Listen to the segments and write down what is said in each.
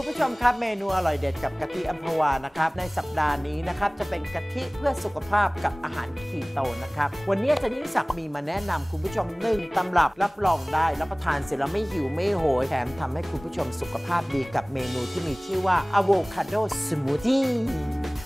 คุณผู้ชมครับเมนูอร่อยเด็ดกับกะทิอัมพวานะครับในสัปดาห์นี้นะครับจะเป็นกะทิเพื่อสุขภาพกับอาหารคีโตนะครับวันนี้อาจารย์ยิ่งศักดิ์มีมาแนะนำคุณผู้ชมหนึ่งตำรับรับรองได้รับประทานเสร็จแล้วไม่หิวไม่โหยแถมทำให้คุณผู้ชมสุขภาพดีกับเมนูที่มีชื่อว่าอะโวคาโดสมูทตี้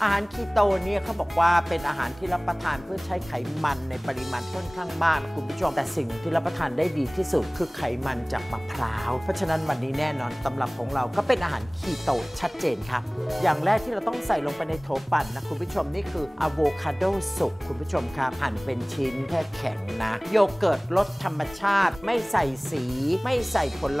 อาหารคีโตเนี่ยเขาบอกว่าเป็นอาหารที่รับประทานเพื่อใช้ไขมันในปริมาณค่อนข้างมากคุณผู้ชมแต่สิ่งที่รับประทานได้ดีที่สุดคือไขมันจากมะพร้าว เพราะฉะนั้นวันนี้แน่นอนตำรับของเราก็เป็นอาหารคีโตชัดเจนครับ อย่างแรกที่เราต้องใส่ลงไปในโถปั่นนะคุณผู้ชมนี่คืออะโวคาโดสุกคุณผู้ชมครับหั่นเป็นชิ้นแค่แข็งนะ โยเกิร์ตรสธรรมชาติ ไม่ใส่สี ไม่ใส่ผล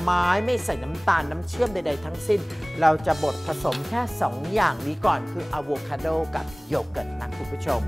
ไม้ ไม่ใส่น้ำตาลน้ำเชื่อมใดๆทั้งสิ้น เราจะบดผสมแค่ 2 อย่างนี้ก่อนคืออะโวคาโดกับโยเกิร์ตนะคุณผู้ชม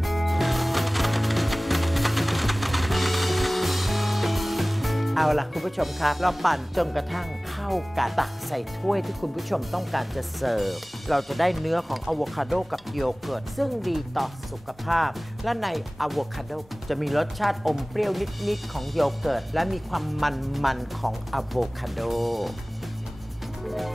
เอาล่ะคุณผู้ชมครับ เราปั่นจนกระทั่งเข้ากันตักใส่ถ้วยที่คุณผู้ชมต้องการจะเสิร์ฟ เราจะได้เนื้อของอะโวคาโดกับโยเกิร์ตซึ่งดีต่อสุขภาพ และในอะโวคาโดจะมีรสชาติอมเปรี้ยวนิด ๆ ของโยเกิร์ต และมีความมัน ๆ ของอะโวคาโด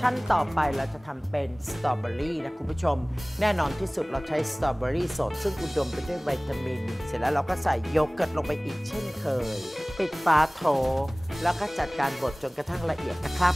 ชั้นต่อไปเราจะทำเป็นสตรอเบอรี่นะคุณผู้ชม แน่นอนที่สุดเราใช้สตรอเบอรี่สดซึ่งอุดมไปด้วยวิตามิน เสร็จแล้วเราก็ใส่โยเกิร์ตลงไปอีกเช่นเคย ปิดฝาโถ แล้วก็จัดการบดจนกระทั่งละเอียดนะครับ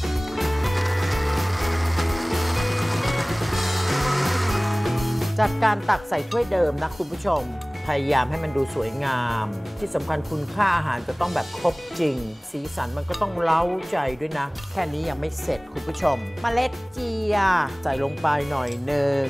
จากการตักใส่ถ้วยเดิมนะคุณผู้ชม พยายามให้มันดูสวยงาม ที่สำคัญคุณค่าอาหารจะต้องแบบครบจริง สีสันมันก็ต้องเล้าใจด้วยนะ แค่นี้ยังไม่เสร็จคุณผู้ชมมเมล็ดเจีย ใส่ลงไปหน่อยหนึ่ง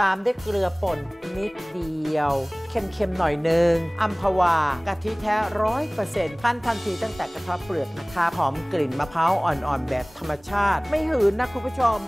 ตามด้วยเกลือป่นนิดเดียว เค็มๆหน่อยหนึ่งอัมพวากะทิแท้ร้อยเปอร์เซ็นต์ขั้นทันทีตั้งแต่กระทะเปลือกนะคะหอมกลิ่นมะพร้าวอ่อนๆแบบธรรมชาติ ไม่หืนนะคุณผู้ชม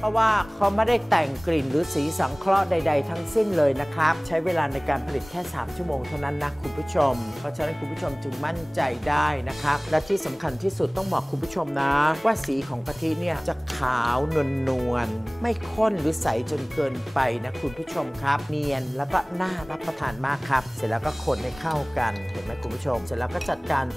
เพราะว่าเขาไม่ได้แต่งกลิ่นหรือสีสังเคราะห์ใด ๆ ทั้งสิ้นเลยนะครับ ใช้เวลาในการผลิตแค่ 3 ชั่วโมงเท่านั้นนะคุณผู้ชม เพราะฉะนั้นคุณผู้ชมจึงมั่นใจได้นะครับ และที่สำคัญที่สุดต้องบอกคุณผู้ชมนะ ว่าสีของกะทิเนี่ยจะขาวนวลนวลๆไม่ข้นหรือใสจนเกินไปนะคุณผู้ชมครับ เนียนแล้วก็น่ารับประทานมากครับ เสร็จแล้วก็คนให้เข้ากันเห็นไหมคุณผู้ชม เสร็จแล้วก็จัดการ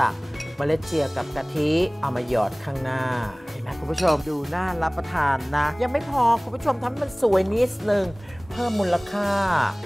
ตักเมล็ดเจียกับกะทิเอามาหยอดข้างหน้าเห็นไหมคุณผู้ชมดูน่ารับประทานนะยังไม่พอ คุณผู้ชมทำให้มันสวยนิดนึง เพิ่มมูลค่า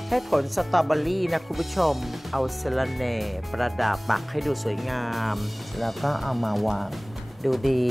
ให้ผลสตรอเบอรี่นะคุณผู้ชม เอาเซลเน่ประดับปักให้ดูสวยงาม แล้วก็เอามาวาง ดูดี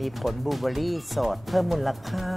มีผลบลูเบอรี่สด เพิ่มมูลค่า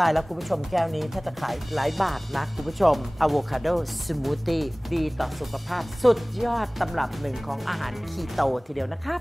ตายแล้วคุณผู้ชมแก้วนี้ ถ้าจะขายหลายบาทนะคุณผู้ชมอะโวคาโดสมูทตี้ดีต่อสุขภาพ สุดยอดตำรับหนึ่งของอาหารคีโตทีเดียวนะครับ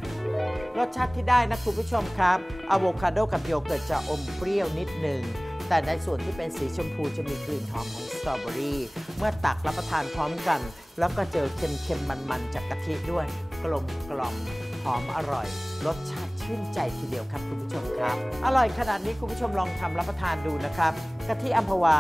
รสชาติที่ได้นะคุณผู้ชมครับอะโวคาโดกับโยเกิร์ตจะอมเปรี้ยวนิดหนึ่งแต่ในส่วนที่เป็นสีชมพูจะมีกลิ่นหอมของสตรอเบอรี่ เมื่อตักรับประทานพร้อมกัน แล้วก็เจอเค็มๆมันๆจากกะทิด้วย กลมกล่อม หอมอร่อย รสชาติชื่นใจทีเดียวครับคุณผู้ชมครับ อร่อยขนาดนี้คุณผู้ชมลองทำรับประทานดูนะครับกะทิอัมพวา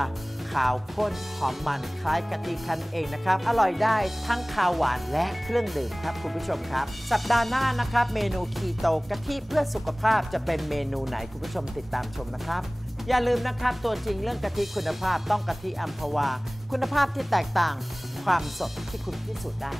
ขาวข้นหอมมันคล้ายกะทิคั้นเองนะครับ อร่อยได้ทั้งคาวหวานและเครื่องดื่มครับคุณผู้ชมครับ สัปดาห์หน้านะครับ เมนูคีโตกะทิเพื่อสุขภาพจะเป็นเมนูไหนคุณผู้ชมติดตามชมนะครับ อย่าลืมนะครับ ตัวจริงเรื่องกะทิคุณภาพต้องกะทิอัมพวา คุณภาพที่แตกต่างความสดที่คุณพิสูจน์ได้